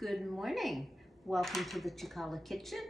Good morning. Welcome to the Cicala Kitchen.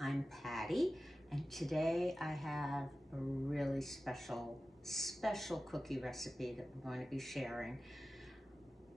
I'm Patty, and today I have a really special, special cookie recipe that we're going to be sharing.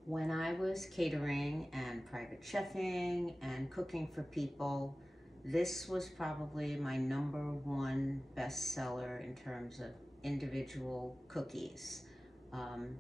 When I was catering and private chefing and cooking for people, this was probably my number one bestseller in terms of individual cookies. Um,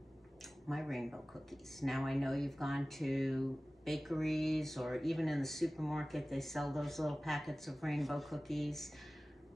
my rainbow cookies. Now I know you've gone to bakeries or even in the supermarket, they sell those little packets of rainbow cookies.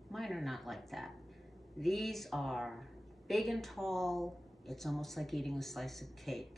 Mine are not like that. These are big and tall. It's almost like eating a slice of cake.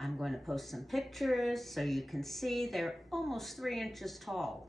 I'm going to post some pictures so you can see they're almost three inches tall.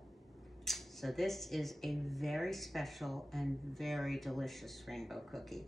So this is a very special and very delicious rainbow cookie.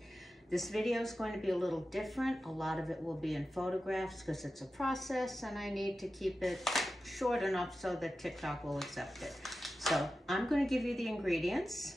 This video is going to be a little different. A lot of it will be in photographs because it's a process and I need to keep it short enough so that TikTok will accept it. So I'm going to give you the ingredients.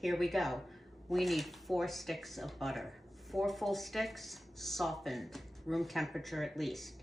Here we go. We need four sticks of butter. Four full sticks, softened, room temperature at least.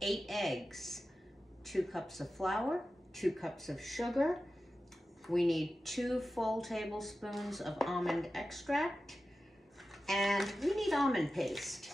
Eight eggs, two cups of flour, two cups of sugar. We need two full tablespoons of almond extract, and we need almond paste.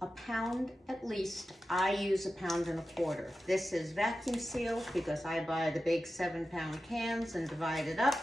A pound at least. I use a pound and a quarter. This is vacuum sealed because I buy the big seven pound cans and divide it up.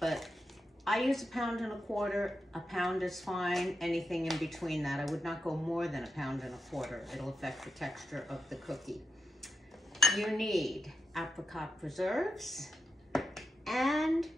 But I use a pound and a quarter. A pound is fine. Anything in between that. I would not go more than a pound and a quarter. It'll affect the texture of the cookie. You need apricot preserves and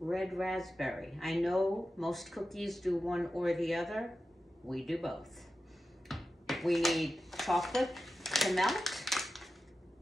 red raspberry. I know most cookies do one or the other. We do both. We need chocolate to melt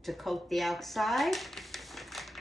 to coat the outside.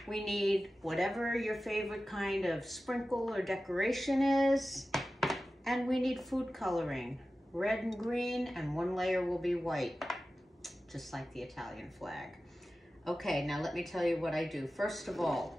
We need whatever your favorite kind of sprinkle or decoration is. And we need food coloring, red and green, and one layer will be white, just like the Italian flag. Okay, now let me tell you what I do. First of all,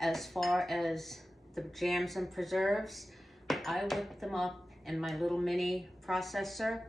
as far as the jams and preserves, I whip them up in my little mini processor.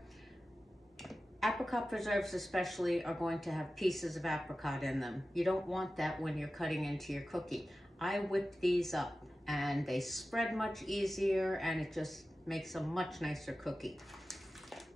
Apricot preserves especially are going to have pieces of apricot in them. You don't want that when you're cutting into your cookie. I whip these up and they spread much easier and it just makes a much nicer cookie.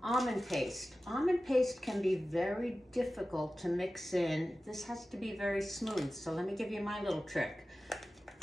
Almond paste. Almond paste can be very difficult to mix in. This has to be very smooth, so let me give you my little trick.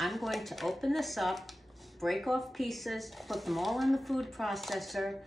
I'm going to open this up, break off pieces, put them all in the food processor,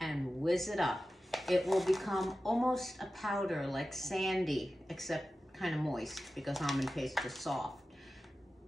and whiz it up. It will become almost a powder, like sandy, except kind of moist because almond paste is soft.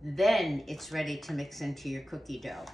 Then it's ready to mix into your cookie dough.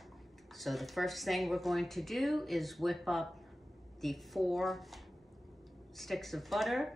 So the first thing we're going to do is whip up the four sticks of butter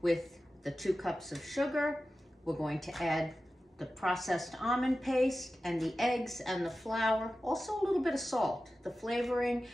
with the two cups of sugar. We're going to add the processed almond paste and the eggs and the flour, also a little bit of salt, the flavoring,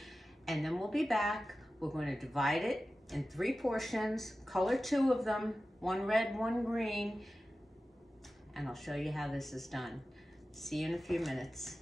and then we'll be back. We're going to divide it in three portions, color two of them, one red, one green, and I'll show you how this is done. See you in a few minutes.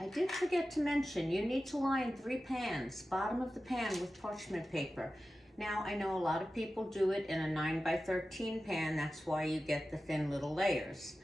I did forget to mention, you need to line three pans, bottom of the pan with parchment paper. Now, I know a lot of people do it in a 9 by 13 pan. That's why you get the thin little layers.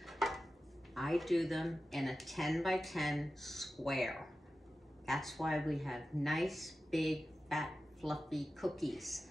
I do them in a 10 by 10 square. That's why we have nice, big, fat, fluffy cookies.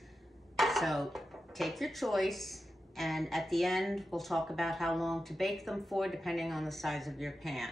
So take your choice. And at the end, we'll talk about how long to bake them for, depending on the size of your pan.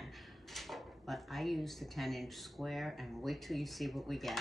But I use the 10 inch square and wait till you see what we get.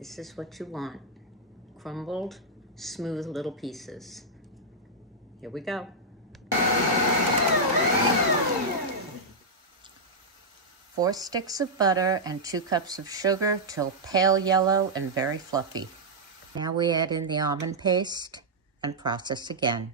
This is what you want. Crumbled, smooth little pieces. Here we go. Four sticks of butter and two cups of sugar till pale yellow and very fluffy. Now we add in the almond paste and process again.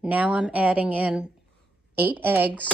Now I'm adding in eight eggs,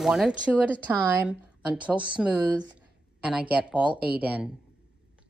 one or two at a time until smooth, and I get all eight in.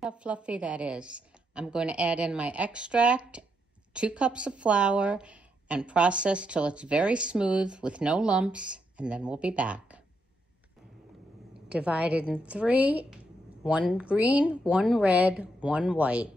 How fluffy that is. I'm going to add in my extract, two cups of flour, and process till it's very smooth with no lumps, and then we'll be back. Divided in three, one green, one red, one white.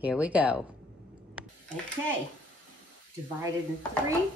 Here we go. Okay, divided in three.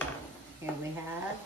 Here we have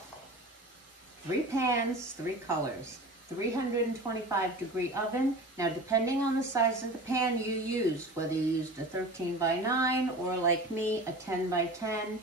three pans, three colors. 325 degree oven. Now, depending on the size of the pan you used, whether you used a 13 by 9 or like me, a 10 by 10,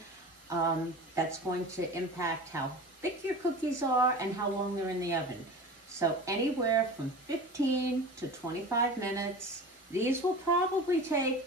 um, that's going to impact how thick your cookies are and how long they're in the oven. So anywhere from 15 to 25 minutes. These will probably take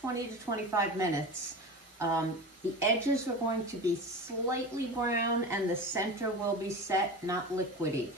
20 to 25 minutes. Um, the edges are going to be slightly brown and the center will be set, not liquidy.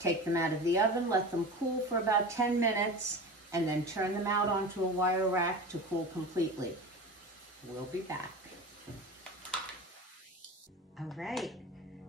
Take them out of the oven, let them cool for about 10 minutes, and then turn them out onto a wire rack to cool completely. We'll be back. All right,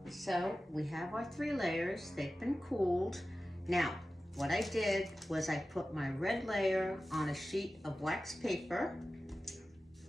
so we have our three layers. They've been cooled. Now, what I did was I put my red layer on a sheet of wax paper.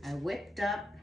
I whipped up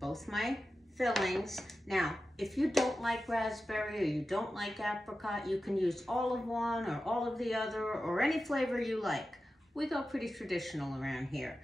both my fillings. Now, if you don't like raspberry or you don't like apricot, you can use all of one or all of the other or any flavor you like. We go pretty traditional around here.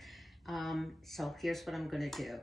Um, so here's what I'm gonna do.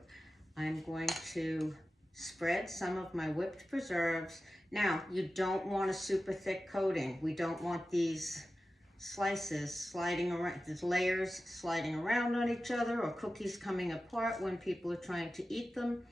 I'm going to spread some of my whipped preserves. Now, you don't want a super thick coating. We don't want these slices sliding around, these layers sliding around on each other or cookies coming apart when people are trying to eat them.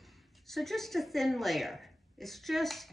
So just a thin layer. It's just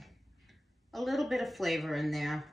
a little bit of flavor in there.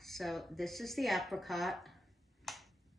So this is the apricot.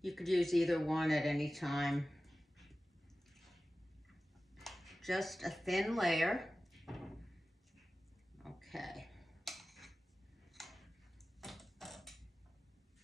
You could use either one at any time. Just a thin layer. Okay.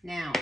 Now,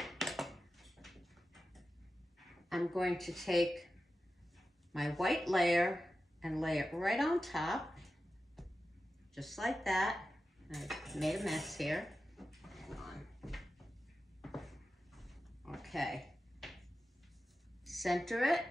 I'm going to take my white layer and lay it right on top, just like that. I made a mess here. Okay. Center it,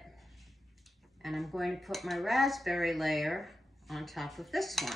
and I'm going to put my raspberry layer on top of this one.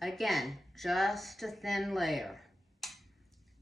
Again, just a thin layer.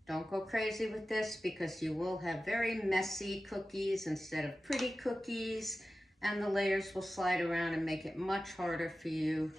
Don't go crazy with this because you will have very messy cookies instead of pretty cookies and the layers will slide around and make it much harder for you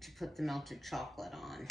to put the melted chocolate on.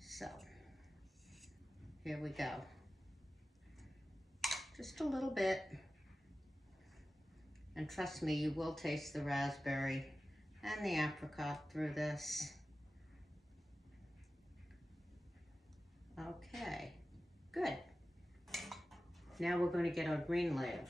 So, here we go. Just a little bit. And trust me, you will taste the raspberry and the apricot through this. Okay, good. Now we're going to get our green layer.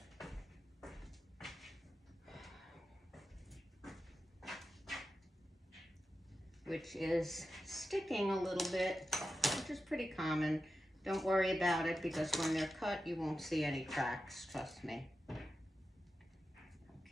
Which is sticking a little bit, which is pretty common. Don't worry about it because when they're cut, you won't see any cracks, trust me.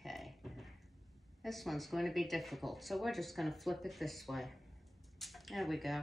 Okay, this one's going to be difficult, so we're just going to flip it this way. There we go.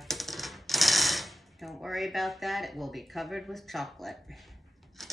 Don't worry about that. It will be covered with chocolate.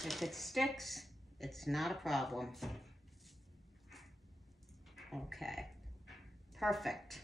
If it sticks, it's not a problem. Okay, perfect.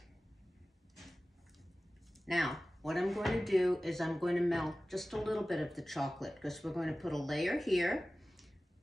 Now, what I'm going to do is I'm going to melt just a little bit of the chocolate because we're going to put a layer here,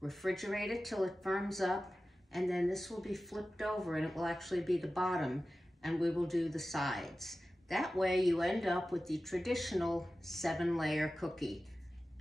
refrigerate it till it firms up, and then this will be flipped over and it will actually be the bottom and we will do the sides. That way you end up with the traditional seven layer cookie.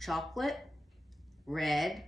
Chocolate, red,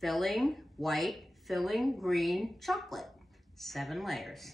filling, white, filling, green, chocolate. Seven layers.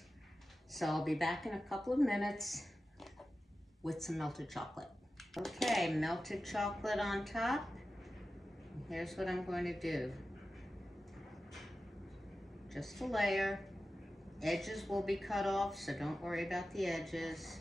So I'll be back in a couple of minutes with some melted chocolate. Okay, melted chocolate on top. Here's what I'm going to do. Just a layer. Edges will be cut off, so don't worry about the edges.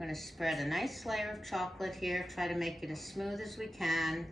Gonna spread a nice layer of chocolate here, try to make it as smooth as we can.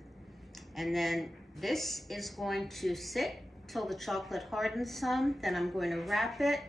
And then this is going to sit till the chocolate hardens some. Then I'm going to wrap it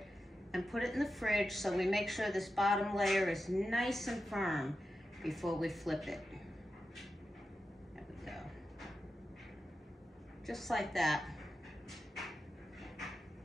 and put it in the fridge so we make sure this bottom layer is nice and firm before we flip it. There we go. Just like that.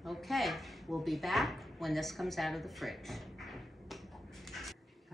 Okay, we'll be back when this comes out of the fridge.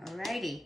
Alrighty,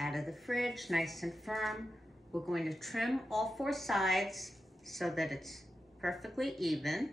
out of the fridge, nice and firm. We're going to trim all four sides so that it's perfectly even.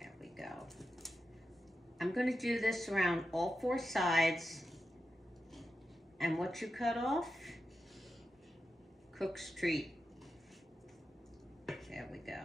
There we go. I'm going to do this around all four sides. And what you cut off, Cook's Treat. There we go.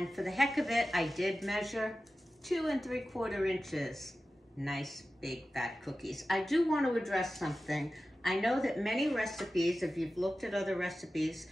And for the heck of it, I did measure two and three quarter inches. Nice big fat cookies. I do want to address something. I know that many recipes, if you've looked at other recipes,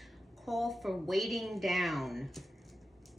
call for weighting down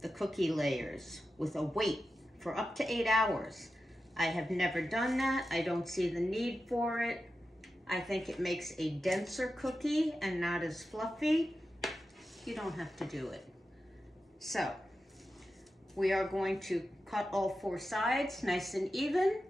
the cookie layers with a weight for up to eight hours. I have never done that. I don't see the need for it. I think it makes a denser cookie and not as fluffy. You don't have to do it. So, we are going to cut all four sides nice and even.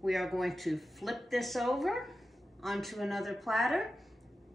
We are going to flip this over onto another platter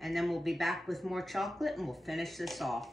and then we'll be back with more chocolate and we'll finish this off.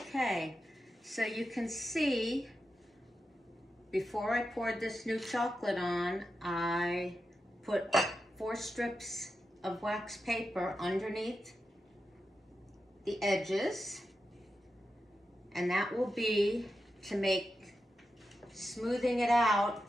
Okay, so you can see before I poured this new chocolate on, I put four strips of wax paper underneath the edges and that will be to make smoothing it out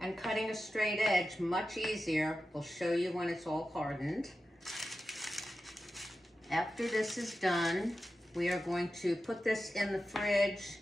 and cutting a straight edge much easier. We'll show you when it's all hardened. After this is done, we are going to put this in the fridge.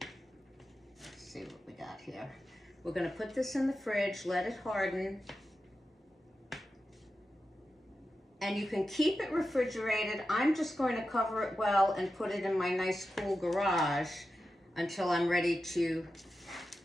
Let's see what we got here. We're gonna put this in the fridge, let it harden. And you can keep it refrigerated. I'm just going to cover it well and put it in my nice cool garage until I'm ready to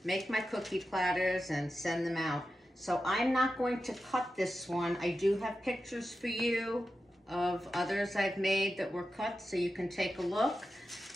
make my cookie platters and send them out. So I'm not going to cut this one. I do have pictures for you of others I've made that were cut so you can take a look.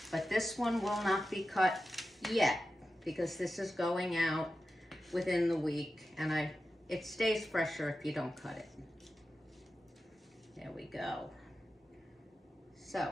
But this one will not be cut yet because this is going out within the week and I it stays fresher if you don't cut it. There we go. So,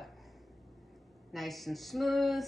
nice and smooth.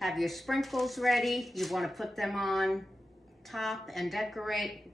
Have your sprinkles ready. You want to put them on top and decorate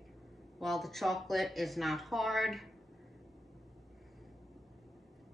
while the chocolate is not hard.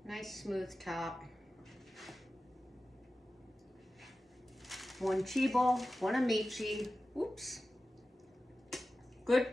Nice smooth top. One chibo, one Amici. Oops. Good.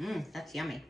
Mmm, that's yummy.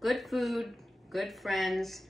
Good food, good friends.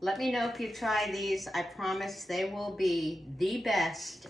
Let me know if you try these. I promise they will be the best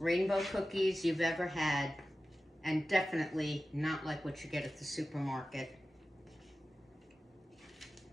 rainbow cookies you've ever had. And definitely not like what you get at the supermarket.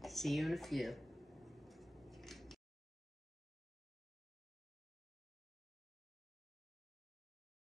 See you in a few.